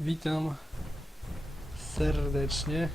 Witam serdecznie.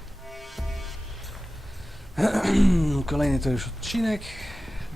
Kolejny to już odcinek.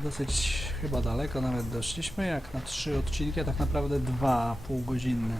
Dosyć chyba daleko nawet doszliśmy, jak na trzy odcinki, a tak naprawdę dwa półgodzinne.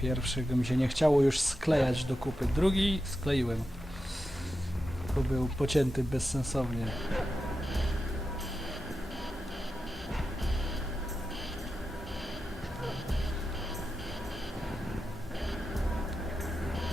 Pierwszego mi się nie chciało już sklejać do kupy. Drugi skleiłem. Bo był pocięty bezsensownie.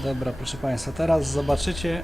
Dobra, proszę Państwa, teraz zobaczycie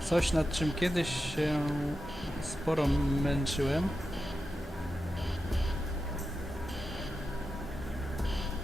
coś, nad czym kiedyś się sporo męczyłem.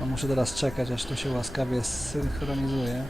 No muszę teraz czekać, aż to się łaskawie synchronizuje,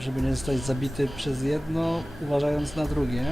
żeby nie zostać zabity przez jedno, uważając na drugie.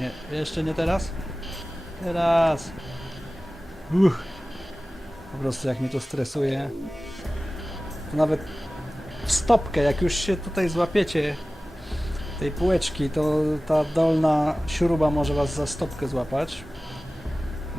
Nie, jeszcze nie teraz? Teraz! Uch. Po prostu jak mnie to stresuje. To nawet w stopkę, jak już się tutaj złapiecie tej półeczki, to ta dolna śruba może was za stopkę złapać.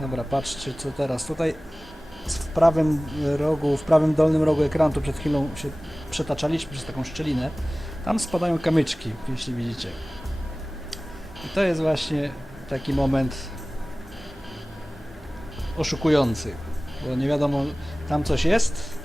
Dobra, patrzcie co teraz. Tutaj w prawym rogu, w prawym dolnym rogu ekranu przed chwilą się przetaczaliśmy przez taką szczelinę. Tam spadają kamyczki, jeśli widzicie. I to jest właśnie taki moment oszukujący bo nie wiadomo, tam coś jest,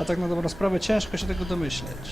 a tak na dobrą sprawę ciężko się tego domyśleć.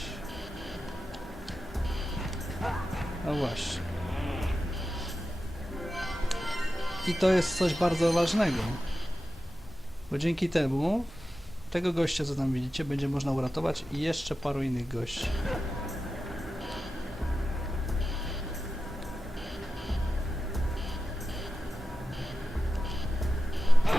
No właśnie. I to jest coś bardzo ważnego, bo dzięki temu tego gościa, co tam widzicie, będzie można uratować i jeszcze paru innych gości.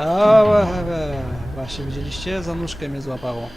A, właśnie widzieliście? Za nóżkę mnie złapało.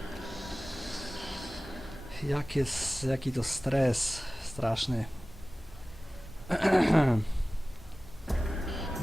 Jak jest, jaki to stres straszny.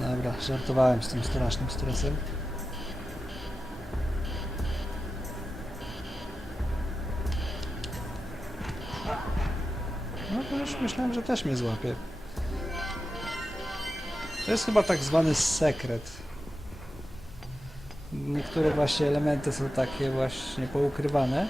Dobra, żartowałem z tym strasznym stresem. No to już myślałem, że też mnie złapie. To jest chyba tak zwany sekret. Niektóre właśnie elementy są takie właśnie poukrywane.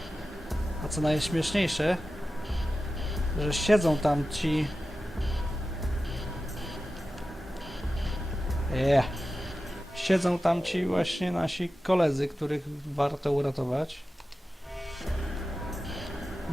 A co najśmieszniejsze, że siedzą tam ci... Yeah. Siedzą tam ci właśnie nasi koledzy, których warto uratować.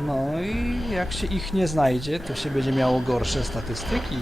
No i jak się ich nie znajdzie, to się będzie miało gorsze statystyki.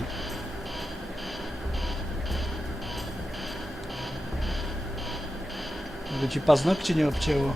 Żeby ci paznokcie nie obcięło.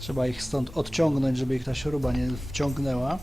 Trzeba ich stąd odciągnąć, żeby ich ta śruba nie wciągnęła.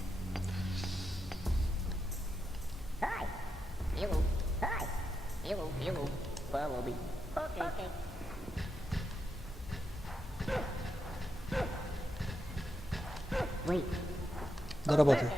Do roboty.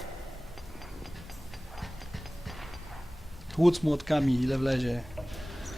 Tłuc młotkami, ile wlezie.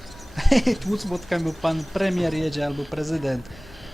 Tłuc młotkami, bo pan premier jedzie albo prezydent.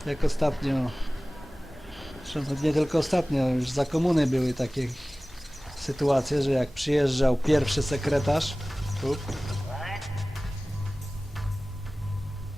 Jak ostatnio. Nie tylko ostatnio, już za komuny były takie sytuacje, że jak przyjeżdżał pierwszy sekretarz.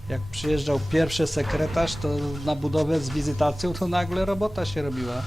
Jak przyjeżdżał pierwszy sekretarz, to na budowę z wizytacją, to nagle robota się robiła.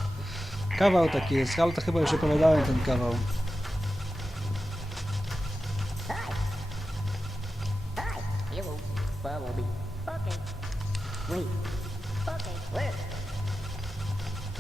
Kawał taki jest, ale to chyba już opowiadałem ten kawał.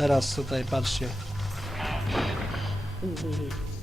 Teraz tutaj patrzcie.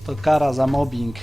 To kara za mobbing.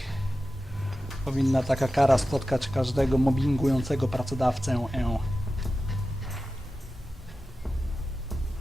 Powinna taka kara spotkać każdego mobbingującego pracodawcę.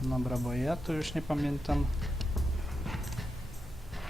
Dobra, bo ja tu już nie pamiętam.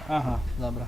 Aha, dobra.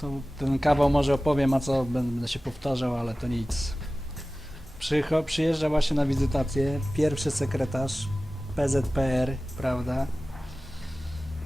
To ten kawał może opowiem, a co będę się powtarzał, ale to nic. Przycho- przyjeżdża właśnie na wizytację pierwszy sekretarz PZPR, prawda?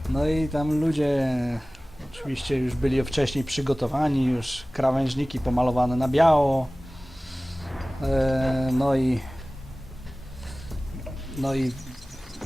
No i tam ludzie oczywiście już byli wcześniej przygotowani, już krawężniki pomalowane na biało. E, no i no i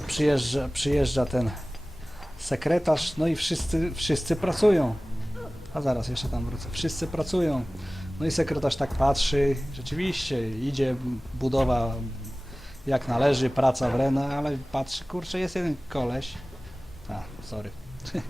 przyjeżdża, przyjeżdża ten sekretarz, no i wszyscy, wszyscy pracują. A zaraz jeszcze tam wrócę. Wszyscy pracują. No i sekretarz tak patrzy, rzeczywiście idzie budowa jak należy, praca w Rena, ale patrzy, kurczę, jest jeden koleś. A, sorry.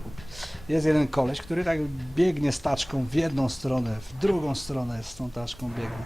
Jest jeden koleś, który tak biegnie z taczką w jedną stronę, w drugą stronę z tą taczką biegnie.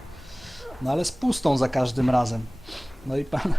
No ale z pustą za każdym razem. No i pan,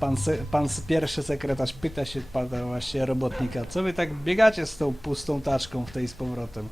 pan, se, pan pierwszy sekretarz pyta się pana właśnie robotnika, co wy tak biegacie z tą pustą taczką w tej z powrotem?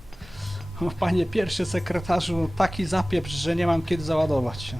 Panie pierwszy sekretarzu, taki zapieprz, że nie mam kiedy załadować.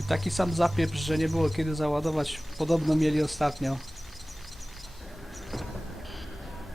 I taki sam zapieprz, że nie było kiedy załadować, podobno mieli ostatnio.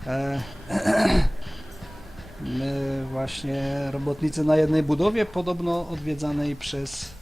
E, my właśnie robotnicy na jednej budowie, podobno odwiedzanej przez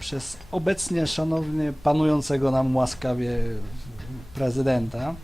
przez obecnie szanownie panującego nam łaskawie prezydenta.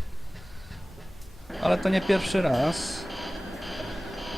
Ale to nie pierwszy raz.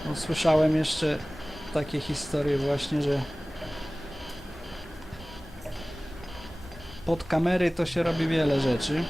No, słyszałem jeszcze takie historie właśnie, że pod kamery to się robi wiele rzeczy.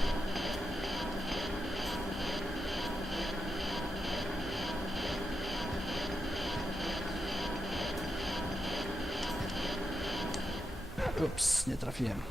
Ups, nie trafiłem.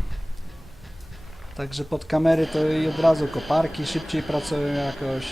Także pod kamery to i od razu koparki szybciej pracują jakoś.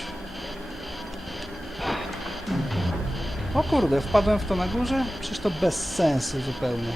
O kurde, wpadłem w to na górze? Przecież to bez sensu zupełnie.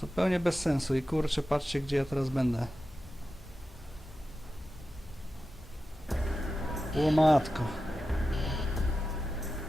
Zupełnie bez sensu i kurczę, patrzcie gdzie ja teraz będę. O matko.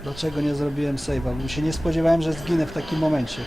Dlaczego nie zrobiłem save'a? Bo się nie spodziewałem, że zginę w takim momencie.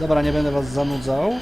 Dobra, nie będę was zanudzał.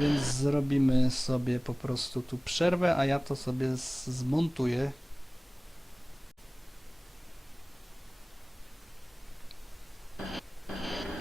Więc zrobimy sobie po prostu tu przerwę, a ja to sobie zmontuję.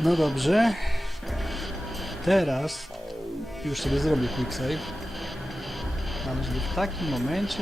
No dobrze. Teraz już sobie zrobię quick save. Ale żeby w takim momencie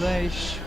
zejść.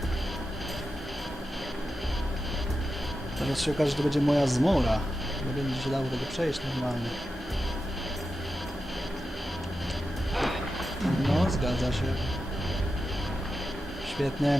Teraz się okaże, że to będzie moja zmora. Nie będzie się dało tego przejść normalnie. No, zgadza się. Świetnie.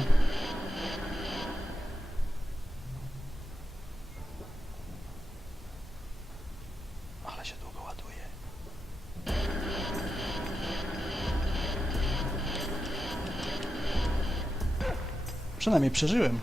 Przynajmniej przeżyłem.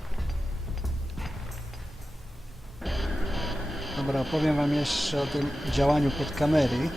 Dobra, opowiem wam jeszcze o tym działaniu pod kamery.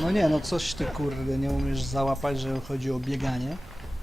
No nie, no coś ty kurde, nie umiesz załapać, że chodzi o bieganie,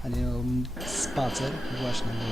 a nie o spacer. Właśnie, bo...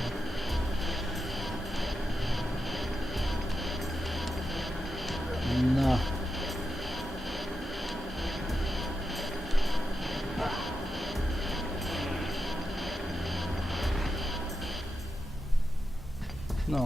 No.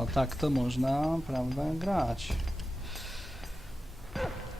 No, tak to można, prawda, grać.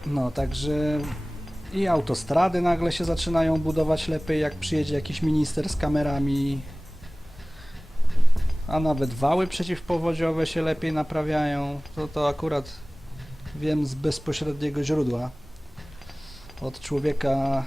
No, także i autostrady nagle się zaczynają budować lepiej, jak przyjedzie jakiś minister z kamerami. A nawet wały przeciwpowodziowe się lepiej naprawiają. To, to akurat wiem z bezpośredniego źródła. Od człowieka,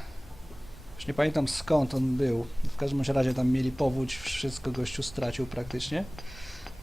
już nie pamiętam skąd on był. W każdym razie tam mieli powódź, wszystko gościu stracił praktycznie.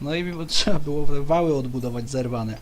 No i trzeba było te wały odbudować zerwane.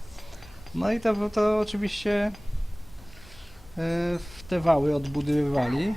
No i to, to oczywiście e, te wały odbudowywali,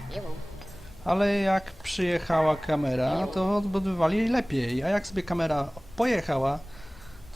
ale jak przyjechała kamera, to odbudowywali lepiej, a jak sobie kamera pojechała,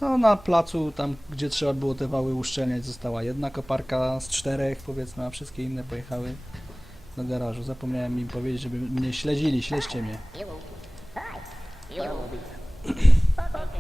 to na placu, tam gdzie trzeba było te wały uszczelniać, została jedna koparka z czterech, powiedzmy, a wszystkie inne pojechały do garażu. Zapomniałem im powiedzieć, żeby mnie śledzili, śledźcie mnie.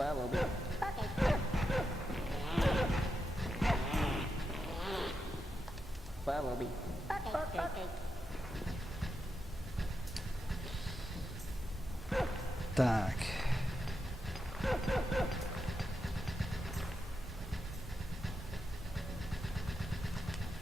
follow me. Follow me. Так.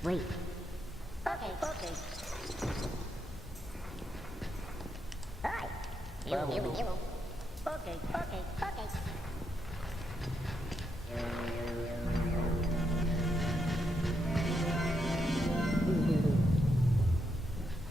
Wait. Okay, okay. All right. Follow me. Okay, okay, okay.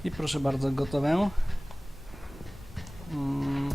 I proszę bardzo, gotowe. Mm.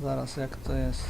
Zaraz, jak to jest?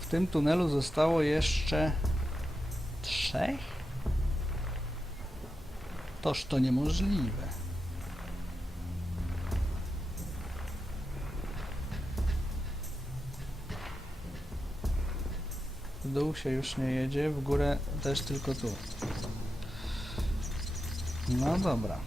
W tym tunelu zostało jeszcze trzech? Toż to niemożliwe. W dół się już nie jedzie, w górę też tylko tu. No dobra.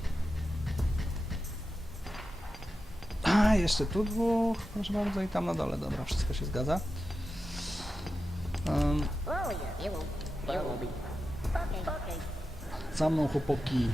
A, jeszcze tu dwóch, proszę bardzo, i tam na dole. Dobra, wszystko się zgadza. Um, za mną chłopaki.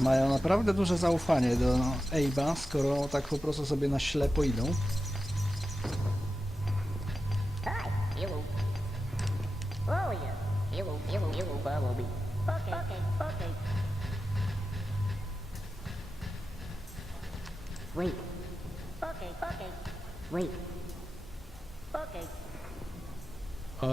Mają naprawdę duże zaufanie do Abe'a, skoro tak po prostu sobie na ślepo idą.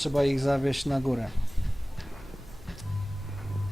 Trzeba ich zawieźć na górę.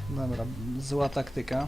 Dobra, zła taktyka.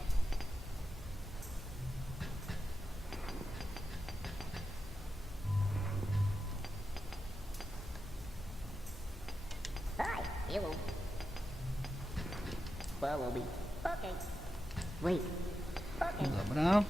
Dobra.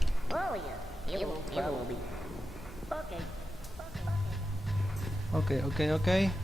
Okej, okej, okej.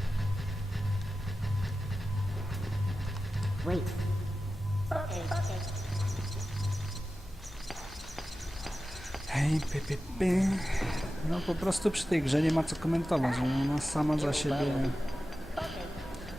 No po prostu przy tej grze nie ma co komentować, ona sama za siebie...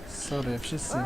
Sorry, wszyscy.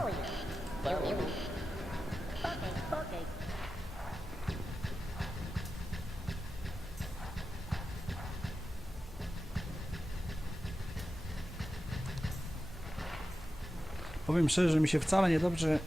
Powiem szczerze, że mi się wcale niedobrze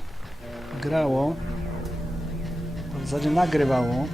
grało. W zasadzie nagrywało.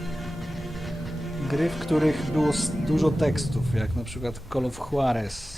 Gry, w których było dużo tekstów, jak na przykład Call of Juarez.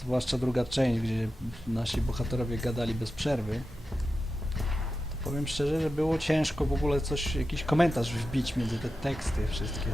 Zwłaszcza druga część, gdzie nasi bohaterowie gadali bez przerwy. To powiem szczerze, że było ciężko w ogóle coś, jakiś komentarz wbić między te teksty wszystkie.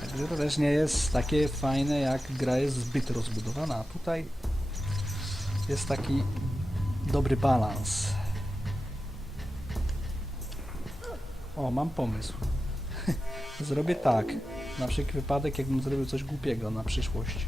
Także to też nie jest takie fajne, jak gra jest zbyt rozbudowana. A tutaj jest taki dobry balans. O, mam pomysł. Zrobię tak, na wszelki wypadek, jakbym zrobił coś głupiego na przyszłość.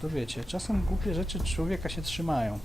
To wiecie, czasem głupie rzeczy człowieka się trzymają.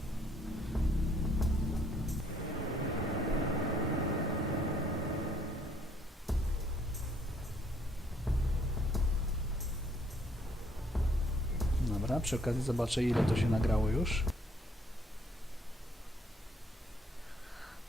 Dobra, przy okazji zobaczę ile to się nagrało już.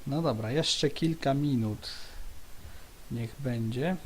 No dobra, jeszcze kilka minut. Niech będzie.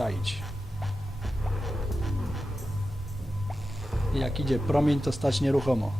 Czaić. Jak idzie promień, to stać nieruchomo.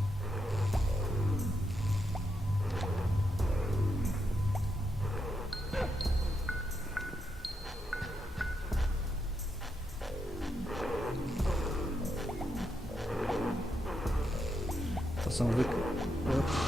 To są wy...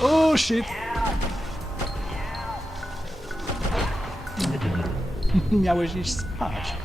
O, shit! Miałeś iść spać.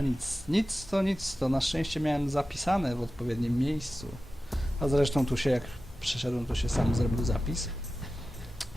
No nic, nic to nic to. Na szczęście miałem zapisane w odpowiednim miejscu. A zresztą tu się jak przeszedłem, to się sam zrobił zapis.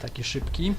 Taki szybki.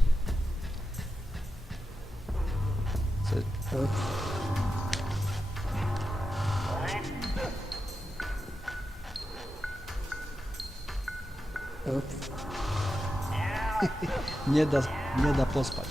Nie da, nie da pospać.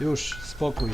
Już, spokój.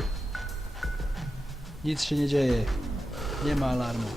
Nic się nie dzieje. Nie ma alarmu.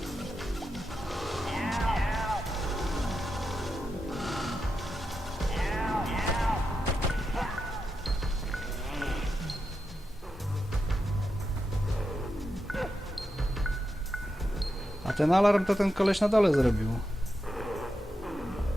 A ten alarm to ten koleś na dole zrobił.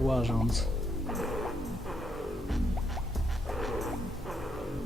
Łażąc.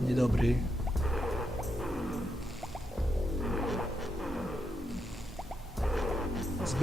Niedobry.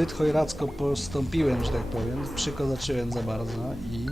Zbyt chojracko postąpiłem, że tak powiem. Przykozaczyłem za bardzo i...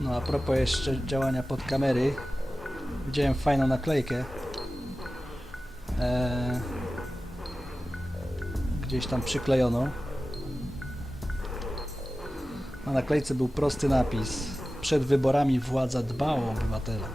No a propos jeszcze działania pod kamery, widziałem fajną naklejkę. Eee, gdzieś tam przyklejoną. Na naklejce był prosty napis. Przed wyborami władza dba o obywatela.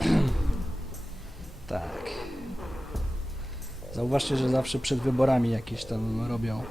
tak. Zauważcie, że zawsze przed wyborami jakieś tam robią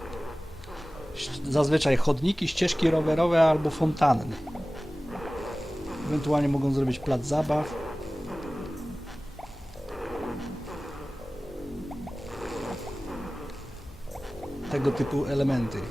zazwyczaj chodniki, ścieżki rowerowe albo fontanny. Ewentualnie mogą zrobić plac zabaw. Tego typu elementy.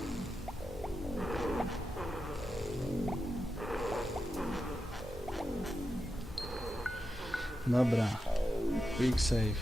Dobra. Quick save.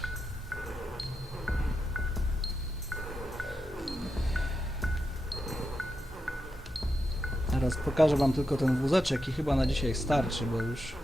Teraz pokażę wam tylko ten wózeczek i chyba na dzisiaj starczy, bo już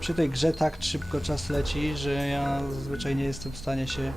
przy tej grze tak szybko czas leci, że ja zazwyczaj nie jestem w stanie się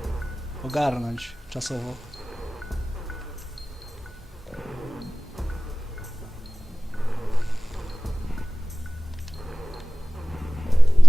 ogarnąć czasowo.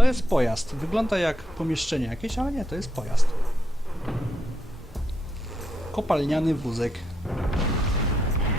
To jest pojazd. Wygląda jak pomieszczenie jakieś, ale nie, to jest pojazd. Kopalniany wózek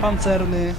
pancerny,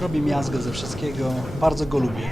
robi miazgę ze wszystkiego, bardzo go lubię.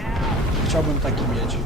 Chciałbym taki mieć.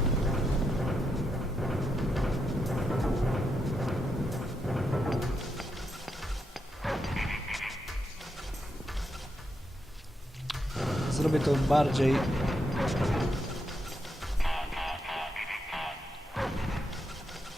Zrobię to bardziej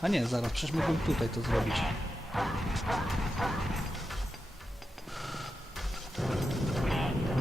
Nie, zaraz, przecież mógłbym tutaj to zrobić.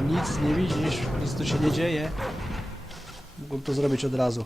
Nic nie widzisz, nic tu się nie dzieje. Mógłbym to zrobić od razu.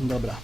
Dobra.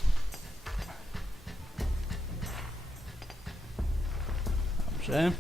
Dobrze.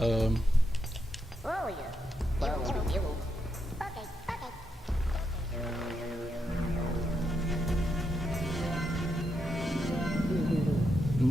Um,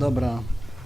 dobra.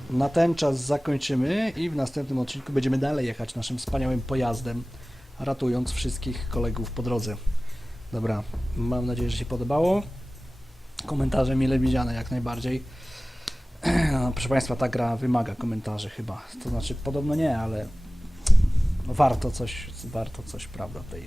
Na ten czas zakończymy i w następnym odcinku będziemy dalej jechać naszym wspaniałym pojazdem, ratując wszystkich kolegów po drodze. Dobra, mam nadzieję, że się podobało. Komentarze mile widziane jak najbardziej. No, Proszę Państwa, ta gra wymaga komentarzy chyba. To znaczy, podobno nie, ale warto coś, warto coś, prawda, tej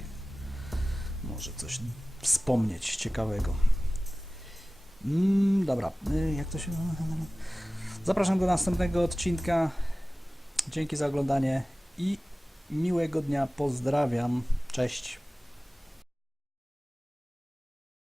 może coś wspomnieć ciekawego. Mm, dobra, y, jak to się... Zapraszam do następnego odcinka. Dzięki za oglądanie i miłego dnia. Pozdrawiam. Cześć.